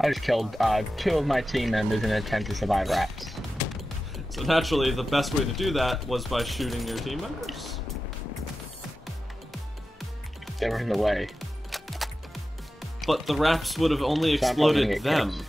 I just killed uh, two of my team members in an attempt to survive raps. So naturally, the best way to do that was by shooting your team members. They were in the way. But the raps would have only So I'm probably gonna exploded them.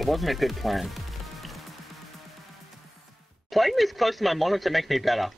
It wasn't a good plan. Playing this close to my monitor makes me better.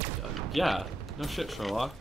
Uh, yeah, no shit, Sherlock.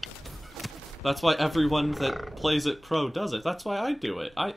That's why everyone that plays it pro does it. That's why I do it. I,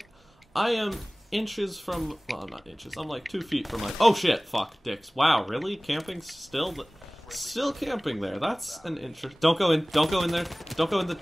I am inches from. Well, I'm not inches. I'm like two feet from my. Oh shit! Fuck, dicks. Wow, really? Camping still, still camping there. That's an interest. Don't go in. Don't go in there. Don't go in the.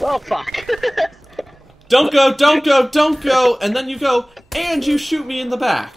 Well, fuck. Don't go. Don't go. Don't go. And then you go and you shoot me in the back.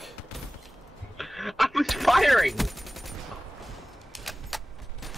I was firing.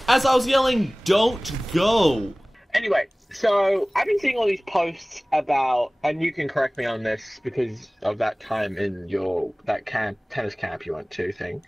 As I was yelling, "Don't go." Anyway, so I've been seeing all these posts about, and you can correct me on this because of that time in your that camp, tennis camp you went to thing.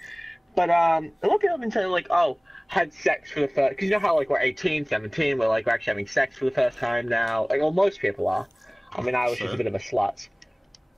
But um, a lot of people have been saying like, oh, had sex for the first, because you know how like we're 18, 17, we're like we're actually having sex for the first time now. Like, well, most people are. I mean, I was just a bit of a slut.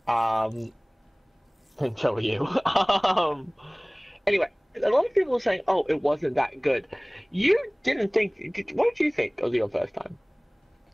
Um, until you. um, anyway, a lot of people are saying, oh, it wasn't that good. You didn't think. Did, what did you think of your first time?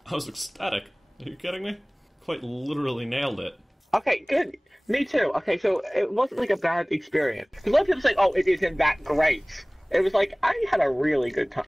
I was ecstatic. Are you kidding me? Quite literally nailed it. Okay, good. Me too. Okay, so it wasn't like a bad experience. a lot of people say, "Oh, it isn't that great." It was like I had a really good time.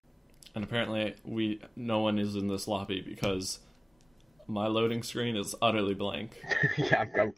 And apparently, we no one is in this lobby because my loading screen is utterly blank. yeah, I'm,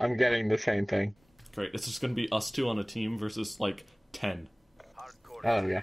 I'm, getting the same thing. Great. It's just gonna be us two on a team versus like ten. Oh yeah.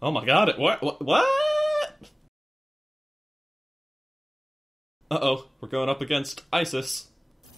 Oh my god! It what? What? what? Uh oh, we're going up against ISIS.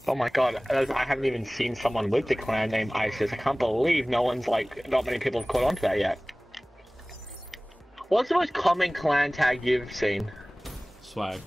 Oh my god, I haven't even seen someone with the clan name ISIS. I can't believe no one's like, not many people have caught on to that yet. What's the most common clan tag you've seen? Swag.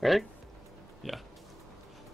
Really? Yeah.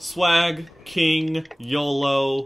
Swag, King, YOLO,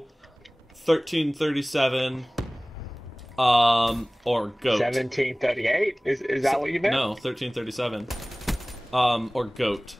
1337, um, or Goat. 1738? Is, is that what you meant? No, 1337. Um, or Goat.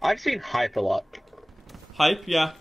I've seen hype a lot. Hype, yeah.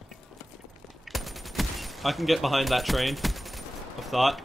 I can get behind that train of thought.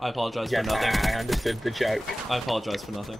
I apologize Yes, for nothing. I I understood the joke. I apologize for nothing.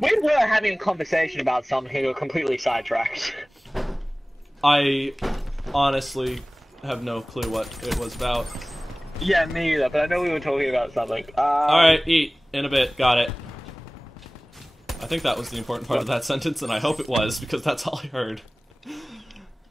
We were having a conversation about something were completely sidetracked. I honestly have no clue what it was about. yeah, me either, but I know we were talking about something. Um, Alright, eat. In a bit. Got it. I think that was the important part of that sentence, and I hope it was, because that's all I heard.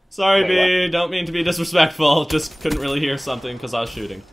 Sorry, Wait, B. Don't mean to be disrespectful. Just couldn't really hear something because I was shooting.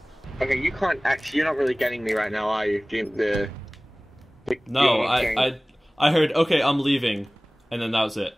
Okay, you can't actually, you're not really getting me right now, are you? The, the No, I, I, I heard, okay, I'm leaving, and then that was it.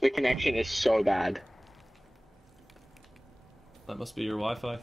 The connection is so bad. That must be your Wi-Fi.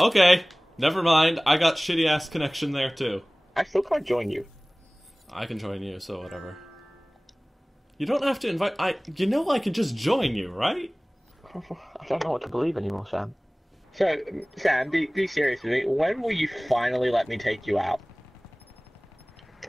Okay, never mind. I got shitty ass connection there too. I still can't join you. I can join you, so whatever. You don't have to invite. I, you know, I can just join you, right? I don't know what to believe anymore, Sam. So, Sam, be, be serious with me. When will you finally let me take you out?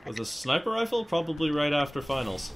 With a sniper rifle, probably right after finals.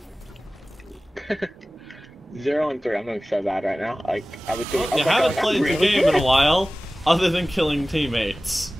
Zero and three. I'm doing so bad right now. Like I doing. I You like, haven't played I'm the really game in a while, other than killing teammates.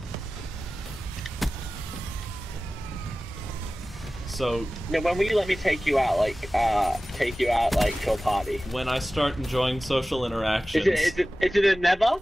So No, when will you let me take you out? Like, uh, take you out like to a party? when I start enjoying social interactions, Is it is it is it a never?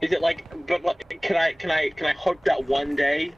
Is it like? But like, can I can I can I hope that one day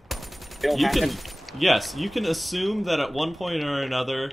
it'll you happen? can yes, you can assume that at one point or another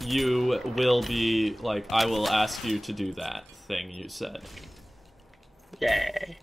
you will be like I will ask you to do that thing you said. Yeah.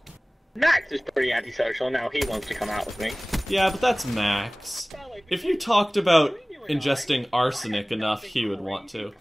Max is pretty antisocial now. He wants to come out with me. Yeah, but that's Max. If you talked about ingesting arsenic enough, he would want to.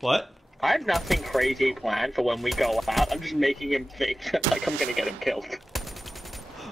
What? I have nothing crazy planned for when we go out. I'm just making him think that, like I'm gonna get him killed.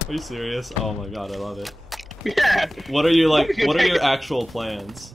Are you serious? Oh my god, I love it. Yeah. What are you like? What you What are your actual plans?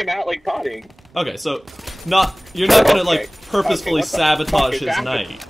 Him out like partying. Okay, so not you're not gonna like purposefully Okay, what the fuck sabotage his night.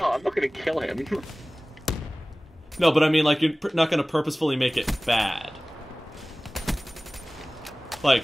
No, I'm not gonna kill him. No, but I mean like you're pr- not gonna purposefully make it bad. Like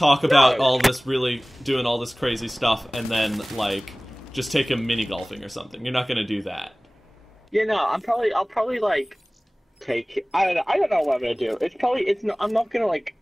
talk about all this really doing all this crazy stuff and then like just take him mini golfing or something. You're not gonna do that. Yeah, no, I'm probably I'll probably like take I don't know I don't know what I'm gonna do. It's probably it's no, I'm not gonna like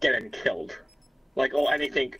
get him killed, like or anything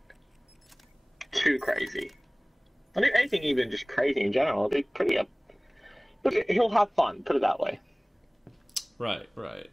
too crazy. I think anything even just crazy in general. It'll be pretty up. Look, he'll have fun. Put it that way. Right, right.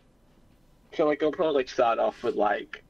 So like it'll probably like start off with like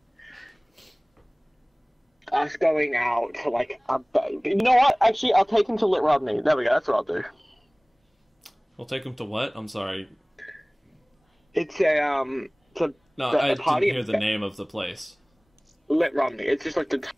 us going out to like a, you know what? Actually, I'll take him to Lit Rodney. There we go. That's what I'll do. We'll take him to what? I'm sorry. It's a um, it's a No, The- I the didn't hear the name of the place. Lit Romney. It's just like the. T-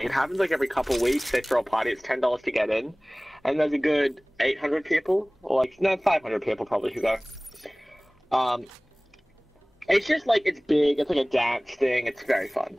it happens like every couple weeks. They throw a party. It's ten dollars to get in, and there's a good eight hundred people, or like no, five hundred people probably who go. Um, it's just like it's big. It's like a dance thing. It's very fun.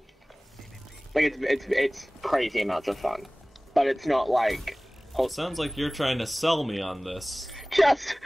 Like it's it's it's crazy amounts of fun, but it's not like It sounds like you're trying to sell me on this. just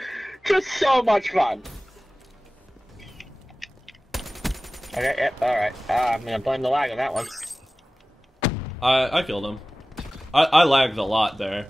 just so much fun. Okay. Yep. All right. Uh, I'm gonna blame the lag on that one. I I killed him. I, I lagged a lot there,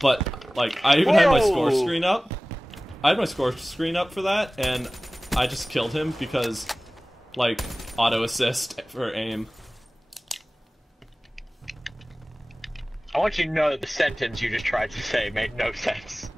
but like I even had my score screen up. I had my score screen up for that, and I just killed him because like auto assist for aim. I want you to know that the sentence you just tried to say made no sense.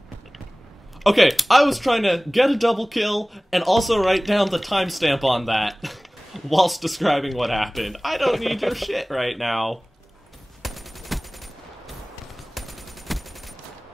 Okay, I was trying to get a double kill and also write down the timestamp on that whilst describing what happened. I don't need your shit right now.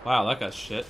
Wow, that got shit.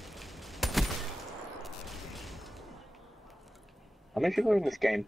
How many people are in this game?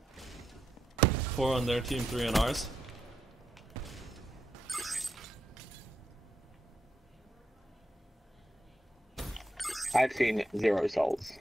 Four on their team, three on ours. I've seen zero souls.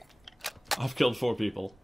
I've killed four people.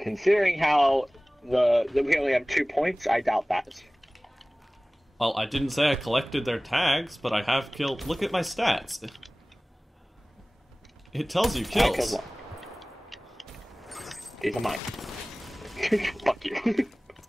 Considering how the that we only have two points, I doubt that. Well, I didn't say I collected their tags, but I have killed. Look at my stats. It tells you kills. These are mine. Fuck you.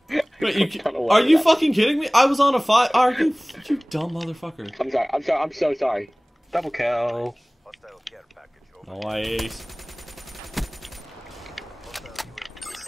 Wait, you, are you that- fucking kidding me? I was on a five. Are you, you dumb motherfucker? I'm sorry. I'm sorry. I'm so sorry. Double kill. Hostile care package over. Nice.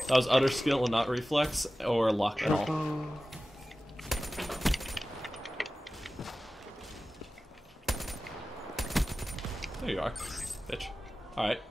That was utter skill and not reflex or luck at all. There you are, bitch. Alright.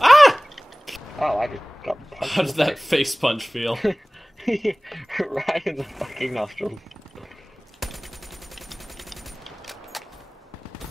Ah! Oh, I just got punched. How does that face punch feel? right in the fucking nostrils.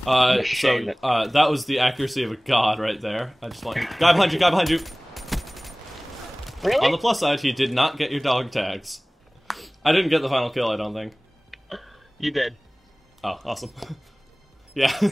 Uh, so, that- uh, that was the accuracy of a god right there. I just want Guy behind you, guy behind you! Really? On the plus side, he did not get your dog tags. I didn't get the final kill, I don't think. You did. Oh, awesome. yeah.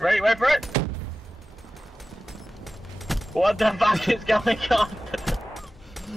Ready? Wait for it. What the fuck is going on?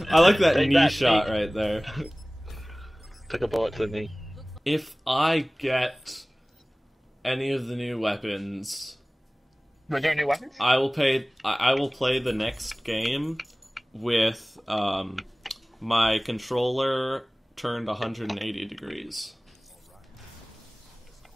I like that Take knee that, shot knee. right there. Took a bullet to the knee. If I get any of the new weapons, Was there new weapons? I will pay. I, will play the next game with um, my controller turned 180 degrees.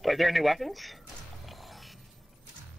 Wait, there are new weapons?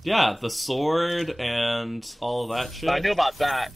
Yeah, the sword and all of that shit. I knew about that.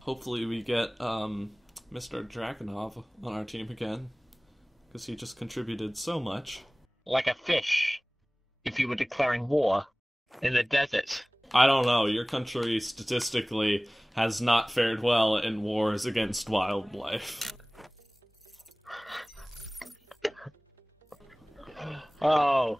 Hopefully, we get um, Mr. Dragunov on our team again because he just contributed so much. Like a fish, if you were declaring war in the desert. I don't know. Your country statistically has not fared well in wars against wildlife. Oh,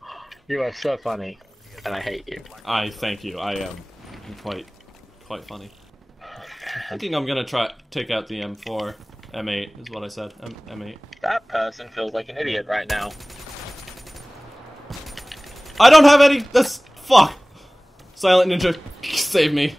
you are so funny, and I hate you. I thank you. I am quite quite funny. I think I'm gonna try take out the M4. M8 is what I said. M- M8. That person feels like an idiot right now. I don't have any. This fuck. Silent Ninja, save me.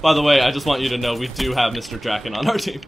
By the way, I just want you to know we do have Mr. Draken on our team.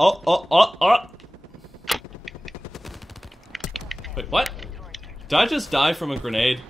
Oh, oh, oh, oh! Wait, what? Did I just die from a grenade?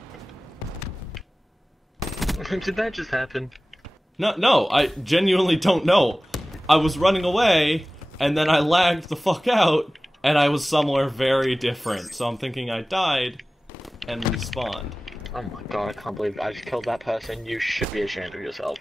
Did that just happen? No, no, I genuinely don't know. I was running away, and then I lagged the fuck out, and I was somewhere very different. So I'm thinking I died and respawned. Oh my god, I can't believe I just killed that person. You should be ashamed of yourself.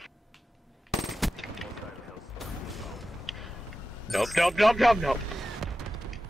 Nope, nope, nope, nope, nope.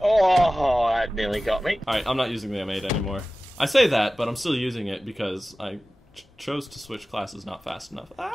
Oh, that nearly got me. Alright, I'm not using the M8 anymore. I say that, but I'm still using it because I ch- chose to switch classes not fast enough. Ah,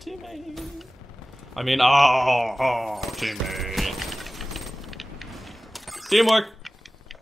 teammate. I mean, oh, oh, teammate. Teamwork.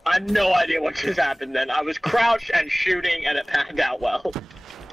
I had no idea what just happened then. I was crouched and shooting, and it panned out well.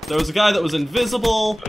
There was a guy that was invisible.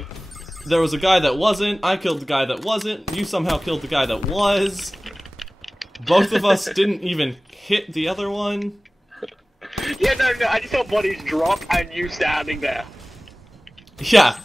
There was a guy that wasn't. I killed the guy that wasn't. You somehow killed the guy that was. Both of us didn't even hit the other one. Yeah, no, no, I just saw bodies drop and you standing there. Yeah.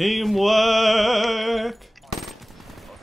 Teamwork.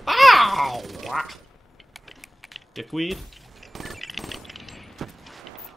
Ow! Dickweed.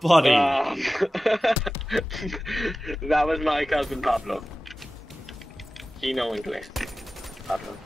Buddy. Um, that was my cousin Pablo. He know English. Pablo.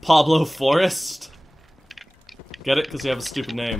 Pablo Forest. Get it? Because you have a stupid name.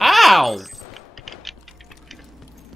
Ow!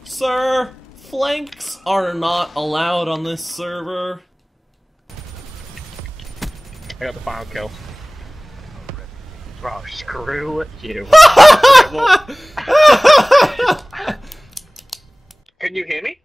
Sir, flanks are not allowed on this server. I got the final kill. Bro, screw you. Can you hear me?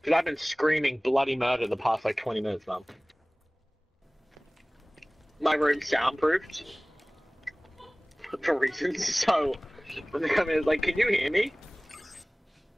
Because I've been screaming bloody murder the past like 20 minutes now. My room's soundproofed. For reasons, so when they come in, like, can you hear me?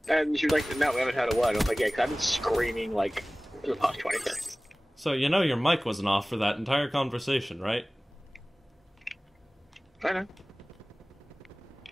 And she was like, no, we haven't had a word. I was like, yeah, because I've been screaming like for the past 20 minutes. So, you know your mic wasn't off for that entire conversation, right? I know.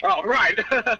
Oh, right!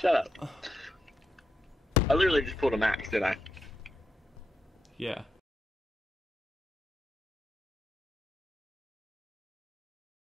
Shut up. I literally just pulled a max, did I? Yeah.